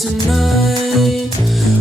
tonight.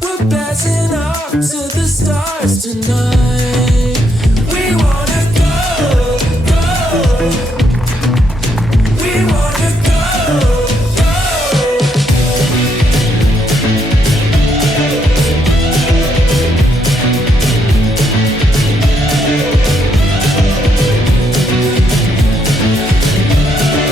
We're blasting off to the stars tonight.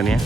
แดนี้ย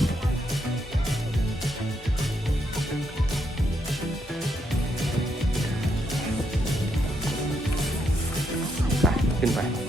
ไปขึ้นไป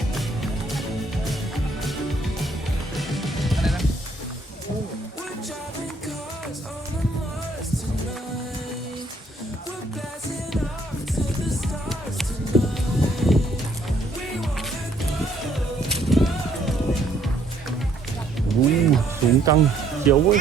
สูงจังเขียวเว้ย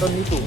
ต้นนี้สู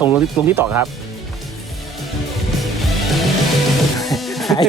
ลงที่ลงที่ต่อครับหาย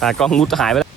ตากล้องมุดหายไปแล้ว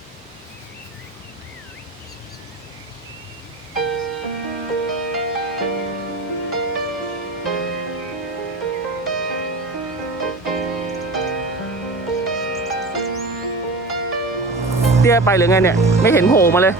เตี้ยไปหรือไงเนี่ย ไม่เห็นโผล่มาเลย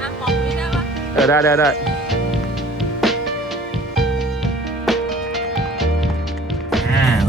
อะ ขอนี้ได้ปะ เออได้ได้ได้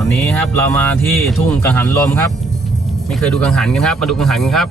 อ่าตอนนี้ครับเรามาที่ทุ่งกังหันลมครับ ไม่เคยดูกังหันกันครับ มาดูกังหันกันครับ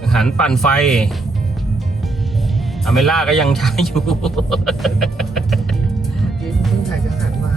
กังหันปั่นไฟอเมล่าก็ยังใช้อยู่ที่เพิ่งถ่ายกังหันมา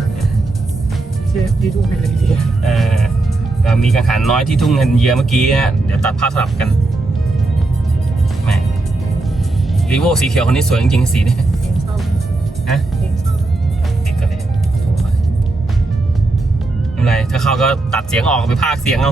เชฟที่ทุ่งไฮเลนเดียเออก็มีกังหันน้อยที่ทุ่งเงินเยียเมื่อกี้นะเดี๋ยวตัดภาพสลับกันแหมรีโวสีเขียวคนนี้สวยจริงๆสีเนี่ย เป็นไรถ้าเข้าก็ตัดเสียงออกไปพากย์เสียงเอา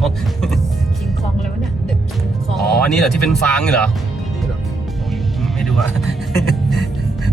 คิงคองเลยวะเนี่ยเด็กคิงคองอ๋ออันนี้เหรอที่เป็นฟางนี่เหรอนี่เหรอโอ้ยไม่ดูอะ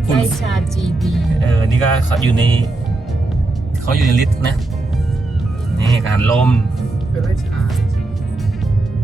หุ่นไอชาจีบีเออนี่ก็เขาอยู่ในเขาอยู่ในลิสต์นะนี่กังหันลมเป็นไร่ชา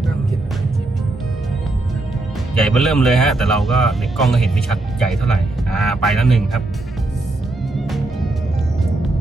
นั่งกินอะไรจีบใหญ่เบ้อเริ่มเลยฮะ แต่เราก็ในกล้องก็เห็นไม่ชัดใหญ่เท่าไหร่ อ่า ไปแล้วหนึ่งครับ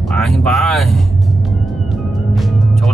ไปขึ้นไปโชว์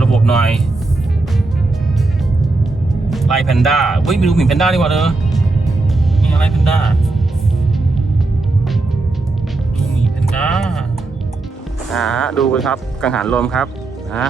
ระบบหน่อยไล่แพนด้าเฮ้ยไปดูหมีแพนด้าดีกว่าเด้อมีอะไรแพนด้าดูหมีแพนด้าอ่าดูไปครับกังหันลมครับนะ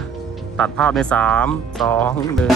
ตัดภาพในสามสองหนึ่ง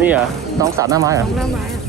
นี่เหรอน้องสาวหน้าไม้เหรอ หน้าไม้อะ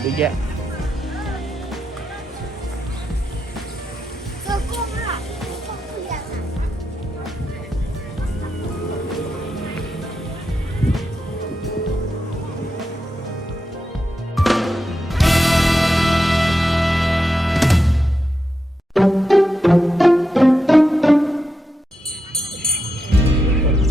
เยอะแยะ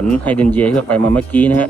วนไฮเดนเจียที่เราไปมาเมื่อกี้นะฮะ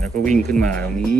แล้วก็วิ่งขึ้นมาตรงนี้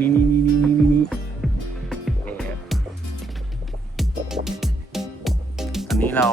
นี่นี่นี่นี่นี่นี่นี่ฮะตอนนี้เรา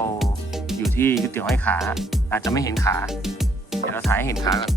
อยู่ที่ก๋วยเตี๋ยวให้ขา อาจจะไม่เห็นขา เดี๋ยวเราถ่ายให้เห็นขาก่อน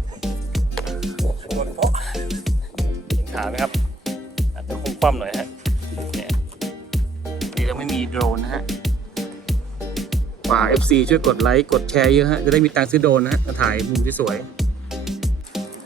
เห็นขาไหมครับ อาจจะคงคว่ำหน่อยฮะ ฝาก FC ช่วยกดไลค์กดแชร์เยอะฮะจะได้มีตังค์ซื้อโดรนนะฮะมาถ่ายมุมที่สวย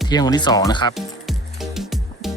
เที่ยงวันที่สองนะครับ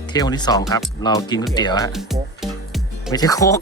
เที่ยงวันที่สองครับ เรากินก๋วยเตี๋ยวฮะไม่ใช่โคก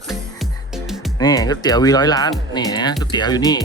นี่ก๋วยเตี๋ยววีร้อยล้านนี่นะก๋วยเตี๋ยวอยู่นี่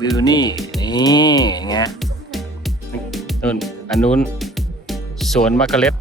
วิวอยู่นี่นี่ไงนี่นู่นอันนู้นสวนมะกะเล็ด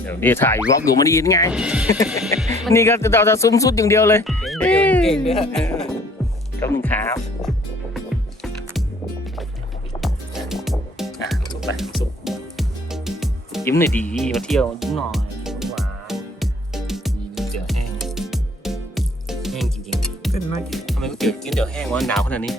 เดี๋ยวนี่ถ่ายวอล์กดูมันดีไง นี่ก็เราจะซุ้มสุดอย่างเดียวเลย หน่อยดีมาเที่ยวยิ้มหน่อยยิ้มหวานๆนี่ก๋วยเตี๋ยวแห้งแห้งจริงเป็นไรๆทำไมก๋วยเตี๋ยวกินเตี๋ยวแห้งวะหนาวขนาดนี้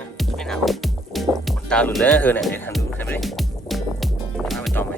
ฮะไม่หนาวขนตาหลุดเลยนะเธอเนี่ยเดี๋ยวทำดูใช่ไหมมาไปต่อไหม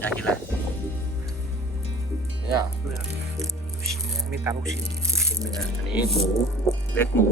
อยากกินอะไรเนี่ยมีตาลูกชิ้นชิ้นเนื้ออันนี้หมูเล็กหมู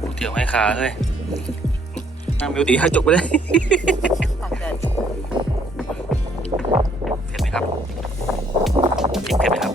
ก๋วยเตี๋ยวให้ขาเฮ้ย นั่งเบลตีให้จบไปเลยเผ็ดไหมครับพริกเผ็ดไหมครับ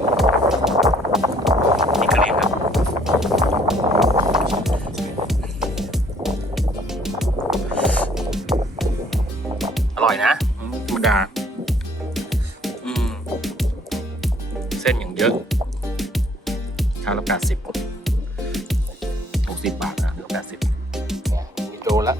ละ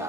อ่า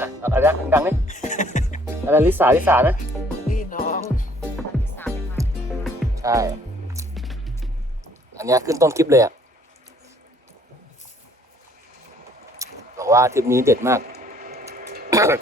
อะอะไรนะดังๆนี่ อะไรลิสาลิสานะ นี่น้องใช่ อันเนี้ยขึ้นต้นคลิปเลยอะบอกว่าทริปนี้เด็ดมาก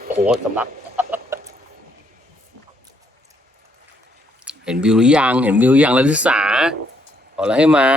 โอ้โหสำลัก เห็นวิวหรือยัง เห็นวิวหรือยังแล้วลิสาขอแล้วให้มา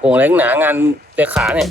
โอ่งแรงหนางานเตะขาเนี่ย